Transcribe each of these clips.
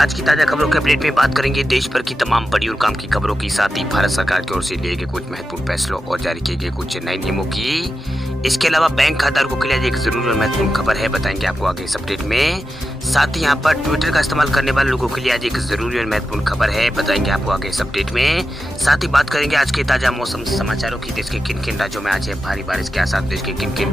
आज की ताज़ा खबरों के अपडेट में बात करेंगे देश भर की तमाम बड़ी और काम की खबरों की। साथ ही भारत सरकार की ओर से लिए गए कुछ महत्वपूर्ण फैसलों और जारी किए गए कुछ नए नियमों की। इसके अलावा बैंक खाताधारकों के लिए एक ज़रूरी और महत्वपूर्ण खबर है, बताएँगे आपको आगे इस अपडेट में। साथ ही यहाँ पर ट्विटर का इस्तेमाल करने वाले लोगों के लिए आज एक ज़रूरी और महत्वपूर्ण खबर है, बताएँगे आपको आगे इस अपडेट में। साथ ही बात करेंगे आज के ताज़ा मौसम समाचारों की। देश के किन किन राज्यों में आज है भारी बारिश के आसार, देश के किन किन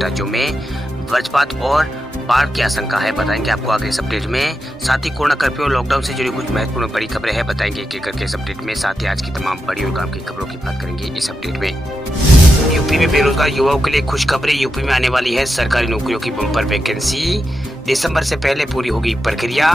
राज्यों में वज्रपात और बाढ़ की आशंका है। बताएँगे आपको आगे इस अपडेट में। साथ ही कोरोना कर्फ्यू और लॉकडाउन से जुड़ी कुछ महत्वपूर्ण बड़ी खबरें हैं। बताएँगे एक एक करके इस अपडेट में साथ ही आज की तमाम बड़ी और काम की खबरों की बात करेंगे इस अपडेट में। यूपी में बेरोजगार युवाओं के लिए खुशखबरी यूपी में आने वाली है। सरकारी नौकरियों की बम्पर वैकेंसी दिसंबर से पहले पूरी होगी प्रक्रिया।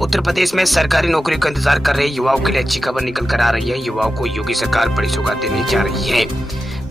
उत्तर प्रदेश में सरकारी नौकरी का इंतज़ार कर रहे युवाओं के लिए अच्छी खबर निकल कर आ रही है। युवाओं को योगी सरकार बड़ी सौगात देने जा रही है।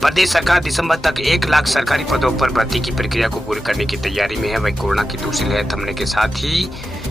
प्रदेश सरकार दिसंबर तक एक लाख सरकारी पदों पर भर्ती की प्रक्रिया को पूरी करने की तैयारी में है। वही कोरोना की दूसरी लहर थमने के साथ ही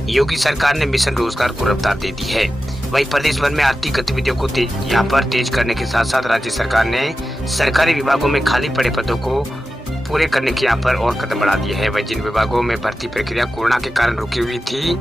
योगी सरकार ने मिशन रोज़गार को रफ्तार दे दी है। वही प्रदेश भर में आर्थिक गतिविधियों को यहाँ पर तेज करने के साथ साथ राज्य सरकार ने सरकारी विभागों में खाली पड़े पदों को पूरे करने के यहाँ पर और कदम बढ़ा दिए हैं। वही जिन विभागों में भर्ती प्रक्रिया कोरोना के कारण रुकी हुई थी,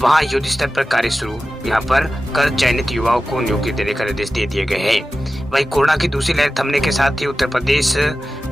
वहाँ युद्ध स्तर पर कार्य शुरू, यहाँ पर कर चयनित युवाओं को नियुक्ति देने का निर्देश दे दिए गए हैं। वही कोरोना की दूसरी लहर थमने के साथ ही उत्तर प्रदेश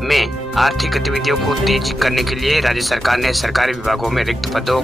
में आर्थिक गतिविधियों को तेज करने के लिए राज्य सरकार ने सरकारी विभागों में रिक्त पदों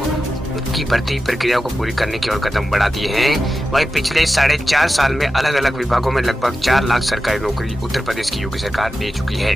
की भर्ती प्रक्रिया को पूरी करने की ओर कदम बढ़ा दिए हैं। वही पिछले साढ़े चार साल में अलग अलग विभागों में लगभग चार लाख सरकारी नौकरी उत्तर प्रदेश की योगी सरकार दे चुकी है।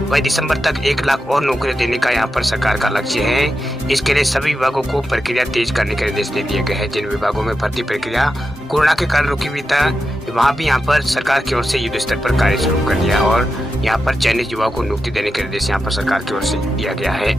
वही दिसंबर तक एक लाख और नौकरी देने का यहाँ पर सरकार का लक्ष्य है। इसके लिए सभी विभागों को प्रक्रिया तेज करने के निर्देश दे दिए गए हैं। जिन विभागों में भर्ती प्रक्रिया कोरोना के कारण रुकी हुई था, वहाँ भी यहाँ पर सरकार की ओर से युद्ध स्तर पर कार्य शुरू कर दिया और यहाँ पर चयनित युवाओं को नियुक्ति देने के निर्देश यहाँ पर सरकार की ओर से दिया गया है।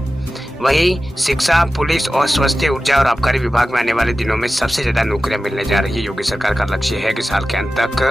वहीं शिक्षा, पुलिस और स्वास्थ्य, ऊर्जा और आबकारी विभाग में आने वाले दिनों में सबसे ज़्यादा नौकरियाँ मिलने जा रही है। योगी सरकार का लक्ष्य है कि साल के अंत तक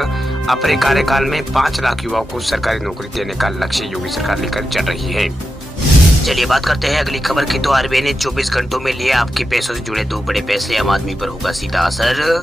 अपने कार्यकाल में पाँच लाख युवाओं को सरकारी नौकरी देने का लक्ष्य योगी सरकार लेकर चल रही है। चलिए बात करते हैं अगली खबर की। तो आरबीआई ने 24 घंटों में लिए आपके पैसों से जुड़े दो बड़े फैसले। आम आदमी पर होगा सीधा असर।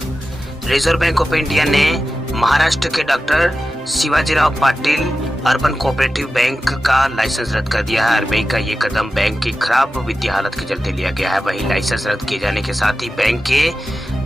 रिज़र्व बैंक ऑफ़ इंडिया ने महाराष्ट्र के doctor Shivajirao Patil urban cooperative bank का लाइसेंस रद्द कर दिया है। आरबीआई का ये कदम बैंक की खराब वित्तीय हालत के चलते लिया गया है। वही लाइसेंस रद्द किए जाने के साथ ही बैंक के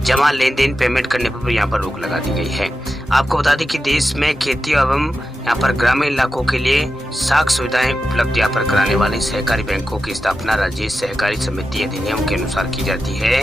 जमा लेन देन पेमेंट करने पर यहाँ पर रोक लगा दी गई है। आपको बता दें कि देश में खेती एवं यहाँ पर ग्रामीण इलाकों के लिए साख सुविधाएँ उपलब्ध यहाँ पर कराने वाले सहकारी बैंकों की स्थापना राज्य सहकारी समिति अधिनियम के अनुसार की जाती है।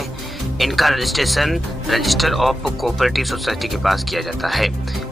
इनका registration register of cooperative society के पास किया जाता है।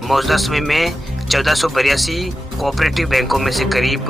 मौजूदा समय में चौदह सौ बयासी कोऑपरेटिव बैंकों में से करीब,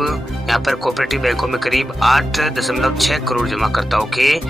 यहाँ पर कोऑपरेटिव बैंकों में करीब आठ दशमलव छह करोड़ जमा जमाकर्ताओं के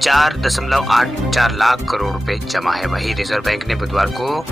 चार दशमलव आठ चार लाख करोड़ रुपए जमा है। वही रिज़र्व बैंक ने बुधवार को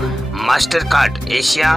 मास्टर कार्ड एशिया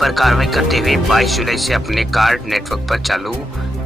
पर कार्रवाई करते हुए 22 जुलाई से अपने कार्ड नेटवर्क पर चालू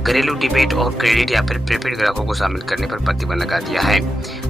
घरेलू डिबेट और क्रेडिट या फिर प्रीपेड ग्राहकों को शामिल करने पर प्रतिबंध लगा दिया है।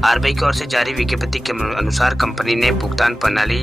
आरबीआई की ओर से जारी विज्ञप्ति के अनुसार कंपनी ने भुगतान प्रणाली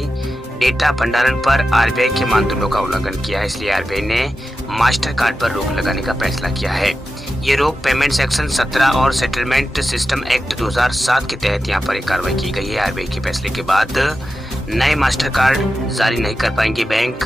डेटा भंडारण पर आरबीआई के मानदंडों का उल्लंघन किया है। इसलिए आरबीआई ने मास्टर कार्ड पर रोक लगाने का फैसला किया है। ये रोक पेमेंट सेक्शन 17 और सेटलमेंट सिस्टम एक्ट 2007 के तहत यहाँ पर कार्रवाई की गई है। आरबीआई के फैसले के बाद नए मास्टर कार्ड जारी नहीं कर पाएँगे बैंक।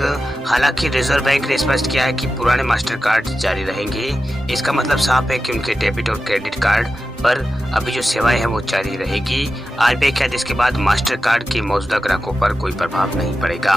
हालाँकि रिज़र्व बैंक ने स्पष्ट किया है कि पुराने मास्टर कार्ड जारी रहेंगे। इसका मतलब साफ़ है कि उनके डेबिट और क्रेडिट कार्ड पर अभी जो सेवाएँ हैं वो जारी रहेगी। आरबीआई के आदेश के बाद मास्टर कार्ड के मौजूदा ग्राहकों पर कोई प्रभाव नहीं पड़ेगा।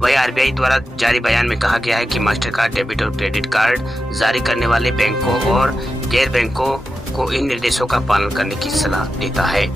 वही आरबीआई द्वारा जारी बयान में कहा गया है कि मास्टर कार्ड डेबिट और क्रेडिट कार्ड जारी करने वाले बैंकों और गैर बैंकों को इन निर्देशों का पालन करने की सलाह देता है।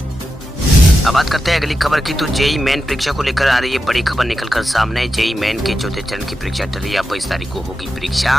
अब बात करते हैं अगली खबर की। तो जेई मेन परीक्षा को लेकर आ रही है बड़ी खबर निकल कर सामने। जेई मेन के चौथे चरण की परीक्षा टली अब बाईस तारीख को होगी परीक्षा।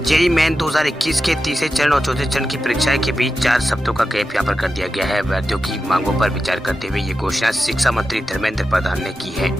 जेई मेन 2021 के तीसरे चरण और चौथे चरण की परीक्षाएँ के बीच चार सप्ताहों का गैप यहाँ पर कर दिया गया है। अभ्यर्थियों की मांगों पर विचार करते हुए ये घोषणा शिक्षा मंत्री धर्मेंद्र प्रधान ने की है।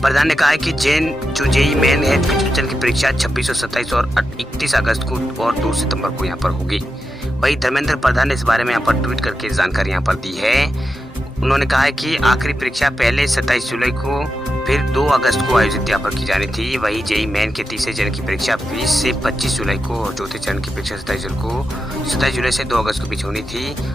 प्रधान ने कहा है कि जैन, जो जेई मेन है चरण की परीक्षा छब्बीस और सत्ताईस और इकतीस अगस्त को और दो सितंबर को यहाँ पर होगी। वही धर्मेंद्र प्रधान ने इस बारे में यहाँ पर ट्वीट करके जानकारी यहाँ पर दी है। उन्होंने कहा है कि आखिरी परीक्षा पहले 27 जुलाई को, फिर 2 अगस्त को आयोजित यहाँ पर की जानी थी। वही जेई मेन के तीसरे चरण की परीक्षा 20 से 25 जुलाई को और चौथे चरण की परीक्षा सत्ताईस जुलाई को, सत्ताईस जुलाई से 2 अगस्त के बीच होनी थी।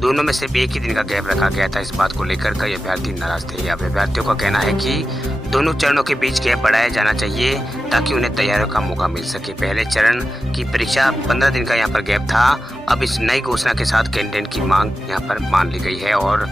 दोनों में सिर्फ़ एक ही दिन का गैप रखा गया था। इस बात को लेकर कई अभ्यर्थी नाराज़ थे। अभ्यर्थियों का कहना है कि दोनों चरणों के बीच गैप बढ़ाया जाना चाहिए ताकि उन्हें तैयारियों का मौका मिल सके। पहले चरण की परीक्षा पंद्रह दिन का यहाँ पर गैप था। अब इस नई घोषणा के साथ कैंडिडेट की मांग यहाँ पर मान ली गई है और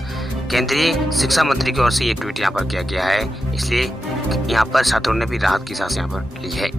केंद्रीय शिक्षा मंत्री की ओर से ये ट्वीट यहाँ पर किया गया है। इसलिए यहाँ पर छात्रों ने भी राहत की सांस यहाँ पर ली है।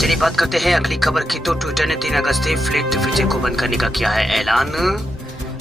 चलिए बात करते हैं अगली खबर की। तो ट्विटर ने तीन अगस्त से फ्लिट फीचर को बंद करने का किया है ऐलान।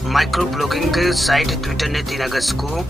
माइक्रो ब्लॉगिंग साइट ट्विटर ने तीन अगस्त को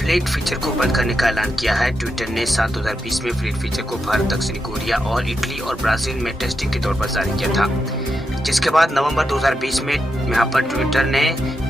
फ्लीट फीचर को बंद करने का ऐलान किया है। ट्विटर ने साल 2020 में फ्लीट फीचर को भारत, दक्षिण कोरिया और इटली और ब्राज़ील में टेस्टिंग के तौर पर जारी किया था। जिसके बाद नवंबर 2020 में यहाँ पर ट्विटर ने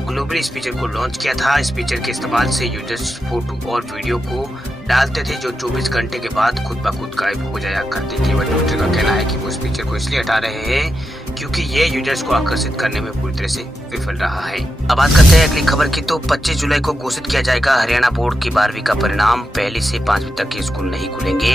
ग्लोबल इस फीचर को लॉन्च किया था। इस फीचर के इस्तेमाल से यूज़र्स फ़ोटो और वीडियो को डालते थे, जो 24 घंटे के बाद खुद ब खुद गायब हो जाया करती थी। वह ट्विटर का कहना है कि वो इस फीचर को इसलिए हटा रहे हैं क्योंकि ये यूज़र्स को आकर्षित करने में पूरी तरह से विफल रहा है। अब बात करते हैं अगली खबर की। तो 25 जुलाई को घोषित किया जाएगा हरियाणा बोर्ड की बारहवीं का परिणाम। पहली से पांचवी तक के स्कूल नहीं खुलेंगे।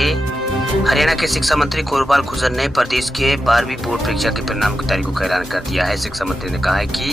हरियाणा के शिक्षा मंत्री कोरबाल खुजर ने प्रदेश के बारहवीं बोर्ड परीक्षा के परिणाम की तारीख का ऐलान कर दिया है। शिक्षा मंत्री ने कहा है की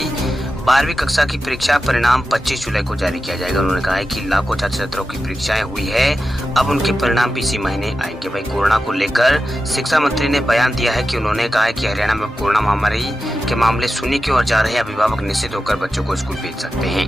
बारहवीं कक्षा की परीक्षा परिणाम 25 जुलाई को जारी किया जाएगा। उन्होंने कहा है कि लाखों छात्र छात्राओं की परीक्षाएँ हुई है। अब उनके परिणाम भी इसी महीने आएँगे। वही कोरोना को लेकर शिक्षा मंत्री ने बयान दिया है कि उन्होंने कहा है कि हरियाणा में कोरोना महामारी के मामले सुनी की ओर जा रहे अभिभावक निश्चित होकर बच्चों को स्कूल भेज सकते हैं।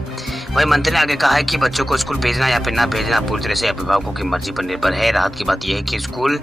वही मंत्री ने आगे कहा है कि बच्चों को स्कूल भेजना या फिर न भेजना पूरी तरह से अभिभावकों की मर्ज़ी पर निर्भर है। राहत की बात यह है कि स्कूल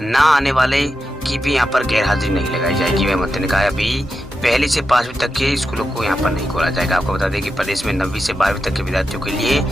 न आने वाले की भी यहाँ पर गैर हाजिरी नहीं लगाई जाएगी। वह मंत्री ने कहा अभी पहली से पांचवी तक के स्कूलों को यहाँ पर नहीं खोला जाएगा। आपको बता दें कि प्रदेश में नवीं से बारहवीं तक के विद्यार्थियों के लिए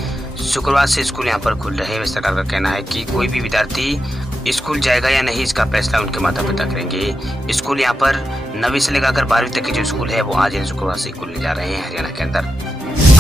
शुक्रवार से स्कूल यहाँ पर खुल रहे हैं। सरकार का कहना है कि कोई भी विद्यार्थी स्कूल जाएगा या नहीं, इसका फैसला उनके माता पिता करेंगे। स्कूल यहाँ पर नवी से लेकर बारहवीं तक के जो स्कूल है, वो आज शुक्रवार से खुलने जा रहे हैं हरियाणा के अंदर।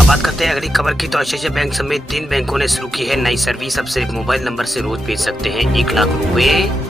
अब बात करते हैं अगली खबर की। तो आईसीआईसीआई बैंक समेत तीन बैंकों ने शुरू की है नई सर्विस। अब सिर्फ़ मोबाइल नंबर से रोज भेज सकते हैं एक लाख रुपए।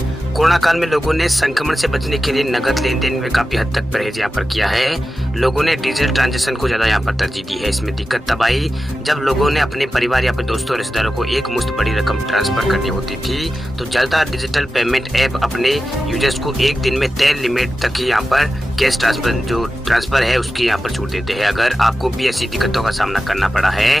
कोरोना काल में लोगों ने संक्रमण से बचने के लिए नगद लेन देन में काफ़ी हद तक परहेज यहाँ पर किया है। लोगों ने डिजिटल ट्रांजेक्शन को ज़्यादा यहाँ पर तरजीह दी है। इसमें दिक्कत तब आई जब लोगों ने अपने परिवार या फिर दोस्तों रिश्तेदारों को एक मुफ़्त बड़ी रकम ट्रांसफ़र करनी होती थी। तो जल्दा डिजिटल पेमेंट ऐप अपने यूज़र्स को एक दिन में तय लिमिट तक ही यहाँ पर कैश ट्रांसफ़र जो ट्रांसफ़र है, उसकी यहाँ पर छूट देते हैं। अगर आपको भी ऐसी दिक्कतों का सामना करना पड़ा है,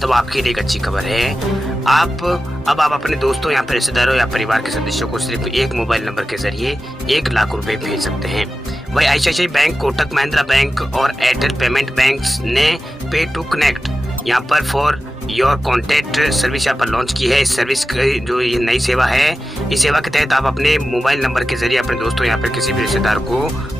तब आपके लिए एक अच्छी खबर है। आप अब आप अपने दोस्तों या रिश्तेदारों या परिवार के सदस्यों को सिर्फ़ एक मोबाइल नंबर के ज़रिए एक लाख रुपए भेज सकते हैं। वही आई बैंक, कोटक महिंद्रा बैंक और एयरटेल पेमेंट बैंक ने पे टू कनेक्ट यहाँ पर फॉर योर कॉन्टैक्ट सर्विस यहाँ पर लॉन्च की है। इस सर्विस जो ये नई सेवा है, इस सेवा के तहत आप अपने मोबाइल नंबर के ज़रिए अपने दोस्तों या फिर किसी भी रिश्तेदार को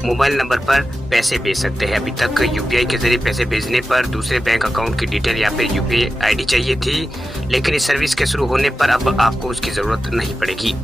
मोबाइल नंबर पर पैसे भेज सकते हैं। अभी तक यूपीआई के ज़रिए पैसे भेजने पर दूसरे बैंक अकाउंट की डिटेल या फिर यूपीआई आईडी चाहिए थी, लेकिन इस सर्विस के शुरू होने पर अब आपको उसकी ज़रूरत नहीं पड़ेगी।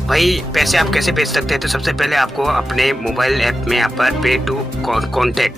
भाई, पैसे आप कैसे भेज सकते हैं? तो सबसे पहले आपको अपने मोबाइल ऐप में यहाँ पर pay to contact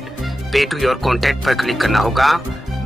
pay to your contact पर क्लिक करना होगा।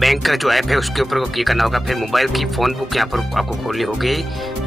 बैंक का जो ऐप है, उसके ऊपर क्लिक करना होगा। फिर मोबाइल की फ़ोन बुक यहाँ पर आपको खोलनी होगी।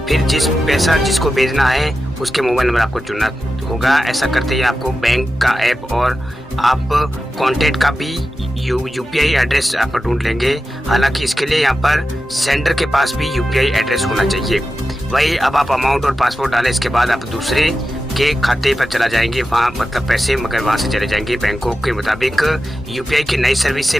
फिर जिस पैसा जिसको भेजना है, उसके मोबाइल नंबर आपको चुनना होगा। ऐसा करते ही आपको बैंक का ऐप और आप कॉन्टेक्ट का भी यू यूपीआई एड्रेस आप ढूंढ लेंगे। हालाँकि इसके लिए यहाँ पर सेंडर के पास भी यूपीआई एड्रेस होना चाहिए। वही अब आप अमाउंट और पासपोर्ट डालें, इसके बाद आप दूसरे के खाते पर चला जाएँगे, वहाँ मतलब पैसे, मगर वहाँ से चले जाएँगे बैंकों के मुताबिक। यूपीआई की नई सर्विस से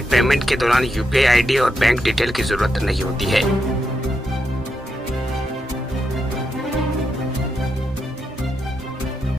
पेमेंट के दौरान यूपीआई आईडी और बैंक डिटेल की ज़रूरत नहीं होती है।